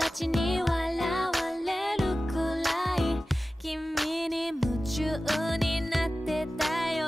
友達に笑われるくらい君に夢中になってたよ。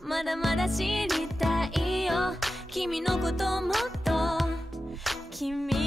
まだまだ知りたいよ。君のこともっと君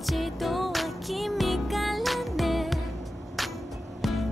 一度は君からね。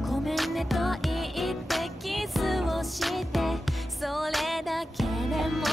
ごめんねと言ってキスをして。それだけでも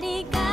光が